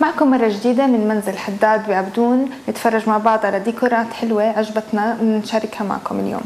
معكم مرة جديدة من منزل حداد بعبدون نتفرج مع بعض على ديكورات حلوة عجبتنا ونشاركها معكم اليوم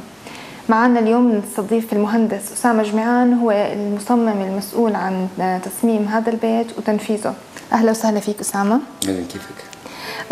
معنا اليوم نستضيف المهندس أسامة جمعان هو المصمم المسؤول عن تصميم هذا البيت وتنفيذه أهلا وسهلا فيك أسامة أهلا كيفك؟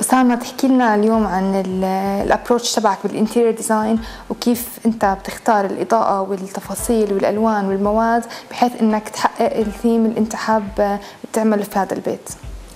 أسامة تحكي لنا اليوم عن ال approach تبعك بال interior design وكيف أنت بتختار الإضاءة والتفاصيل والألوان والمواد بحيث أنك تحقق الثيم اللي أنت حاب تعمله في هذا البيت.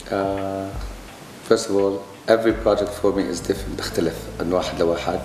First of all, every project for me is different بختلف من واحد لواحد.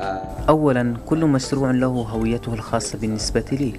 Uh, أولا كل مشروع له هويته الخاصة بالنسبة لي.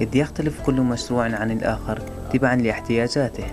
إذ يختلف كل مشروع عن الآخر تبعا لاحتياجاته.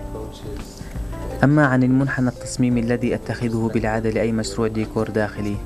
أما عن المنحنى التصميمي الذي أتخذه بالعادة لأي مشروع ديكور داخلي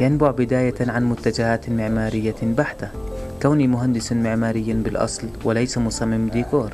ينبع بداية عن متجهات معمارية بحتة كوني مهندس معماري بالأصل وليس مصمم ديكور.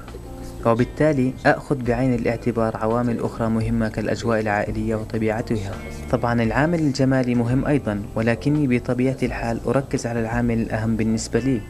وبالتالي أخذ بعين الاعتبار عوامل أخرى مهمة كالأجواء العائلية وطبيعتها. طبعا العامل الجمالي مهم أيضا ولكني بطبيعة الحال أركز على العامل الأهم بالنسبة لي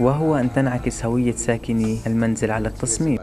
وهو أن تنعكس هوية ساكني المنزل على التصميم.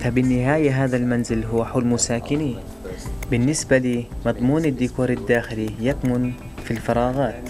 فبالنهاية هذا المنزل هو حلم ساكنيه بالنسبة لي مضمون الديكور الداخلي يكمن في الفراغات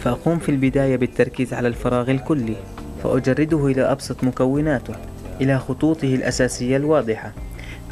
فأقوم في البداية بالتركيز على الفراغ الكلي. فأجرده إلى أبسط مكوناته إلى خطوطه الأساسية الواضحة.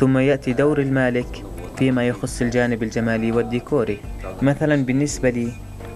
ثم يأتي دور المالك فيما يخص الجانب الجمالي والديكوري. مثلا بالنسبة لي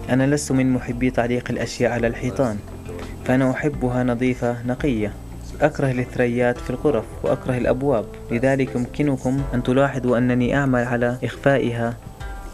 أنا لست من محبي تعليق الأشياء على الحيطان فأنا أحبها نظيفة نقية. أكره الثريات في الغرف وأكره الأبواب لذلك يمكنكم أن تلاحظوا أنني أعمل على إخفائها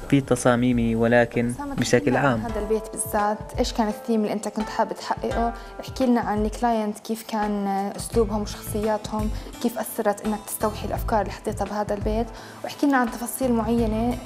في تصاميمي ولكن بشكل عام. هذا البيت بالذات. إيش كان الثيم اللي أنت كنت حابب تحققه؟ احكي لنا عن الكلاينت كيف كان أسلوبهم وشخصياتهم؟ كيف أثرت إنك تستوحي الأفكار اللي حطيتها بهذا البيت؟ واحكي لنا عن تفاصيل معينة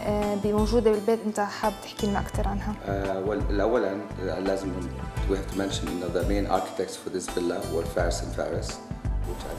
موجوده بالبيت أنت حابب تحكي لنا أكثر عنها. uh, اولا لازم we have to mention you know, the main architects for this villa were Faris and Faris.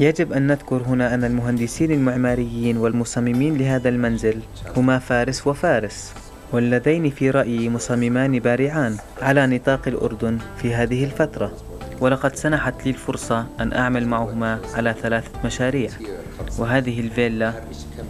يجب أن نذكر هنا أن المهندسين المعماريين والمصممين لهذا المنزل هما فارس وفارس واللذين في رأيي مصممان بارعان على نطاق الأردن في هذه الفترة. ولقد سنحت لي الفرصة أن أعمل معهما على ثلاثة مشاريع وهذه الفيلا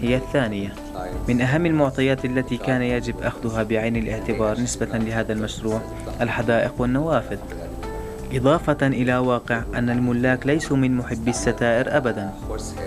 هي الثانية. من أهم المعطيات التي كان يجب أخذها بعين الاعتبار نسبة لهذا المشروع الحدائق والنوافذ. إضافة إلى واقع أن الملاك ليسوا من محبي الستائر أبدا.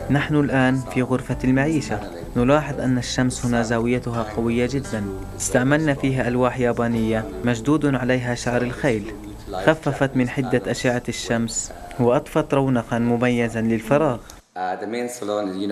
نحن الآن في غرفة المعيشة. نلاحظ أن الشمس هنا زاويتها قوية جدا. استعملنا فيها ألواح يابانية مشدود عليها شعر الخيل. خففت من حدة أشعة الشمس وأضفت رونقا مميزا للفراغ. Uh, the main salon, you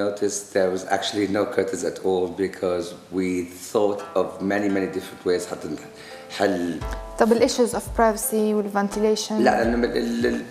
نحل طب ال issues of privacy وال ventilation لا لأنه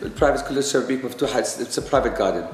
ال privacy كل الشبابيك مفتوحة. it's private garden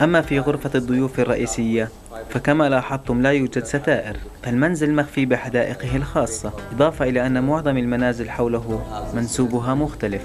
أما في غرفة الضيوف الرئيسية فكما لاحظتم لا يوجد ستائر فالمنزل مخفي بحدائقه الخاصة إضافة إلى أن معظم المنازل حوله منسوبها مختلف.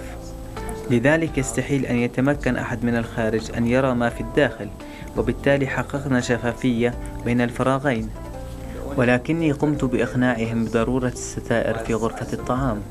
لذلك يستحيل أن يتمكن أحد من الخارج أن يرى ما في الداخل وبالتالي حققنا شفافية بين الفراغين. ولكني قمت بإقناعهم بضرورة الستائر في غرفة الطعام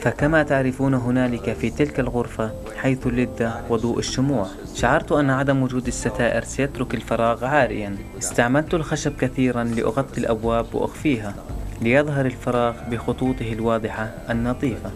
فكما تعرفون هنالك في تلك الغرفة حيث اللذة وضوء الشموع شعرت أن عدم وجود الستائر سيترك الفراغ عاريا استعملت الخشب كثيرا لأغطي الأبواب وأخفيها ليظهر الفراغ بخطوطه الواضحة النظيفة.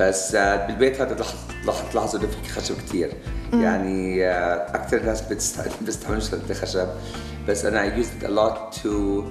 بس بالبيت هذا لاحظت تلاحظوا انه في خشب كثير يعني أكثر الناس بيستعملوا الخشب بس أنا I used it a lot to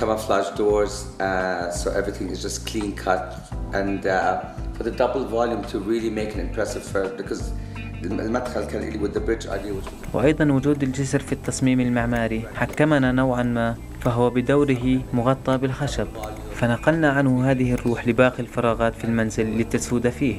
camouflage doors uh, so everything is just clean cut. And uh, for the double volume to really make an impressive first because المدخل كان اللي with the bridge idea which وأيضا وجود الجسر في التصميم المعماري. حكمنا نوعا ما فهو بدوره مغطى بالخشب. فنقلنا عنه هذه الروح لباقي الفراغات في المنزل لتسود فيه.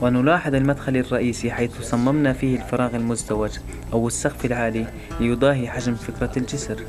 ونلاحظ المدخل الرئيسي حيث صممنا فيه الفراغ المزدوج أو السقف العالي ليضاهي حجم فكرة الجسر.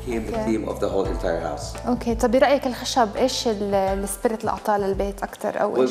okay طب برأيك الخشب إيش ال spirit اللي اعطاه للبيت أكثر أو إيش؟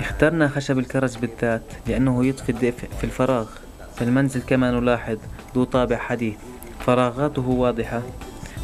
اخترنا خشب الكرز بالذات لأنه يضفي الدفء في الفراغ. فالمنزل كما نلاحظ ذو طابع حديث. فراغاته واضحة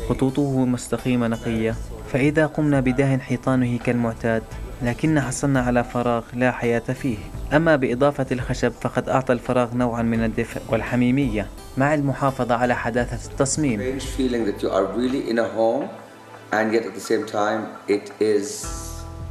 خطوطه مستقيمة نقية. فإذا قمنا بدهن حيطانه كالمعتاد لكن حصلنا على فراغ لا حياة فيه. أما بإضافة الخشب فقد أعطى الفراغ نوعا من الدفء والحميمية مع المحافظة على حداثة التصميم.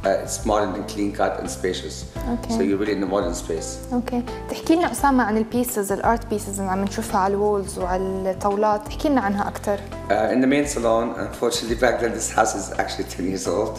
It's modern and clean cut and spacious. Okay. so you're really in a modern space. okay تحكي لنا أسامة عن ال pieces ال art pieces اللي عم نشوفها على ال walls وعلى الطاولات. تحكي لنا عنها أكثر uh, in the main salon unfortunately back then this house is actually 10 years old.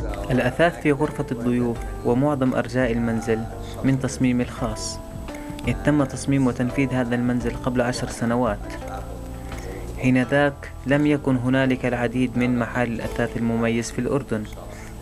So الأثاث في غرفة الضيوف ومعظم أرجاء المنزل من تصميمي الخاص. إذ تم تصميم وتنفيذ هذا المنزل قبل عشر سنوات. حينذاك لم يكن هنالك العديد من محال الأثاث المميز في الأردن.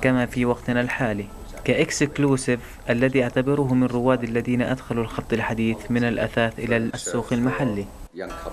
كما في وقتنا الحالي كإكسكلوسيف الذي أعتبره من رواد الذين أدخلوا الخط الحديث من الأثاث إلى السوق المحلي.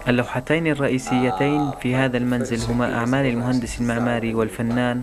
اللوحتين الرئيسيتين في هذا المنزل هما أعمال المهندس المعماري والفنان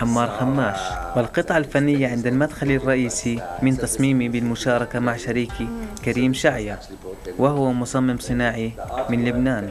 عمار خماش. والقطعة الفنية عند المدخل الرئيسي من تصميمي بالمشاركة مع شريكي كريم شعيا وهو مصمم صناعي من لبنان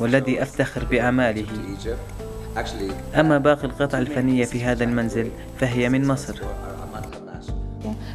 والذي أفتخر بأعماله. أما باقي القطع الفنية في هذا المنزل فهي من مصر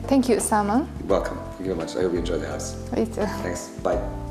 thank you اسامه welcome thank you very much I hope you enjoy the house ريت- thanks bye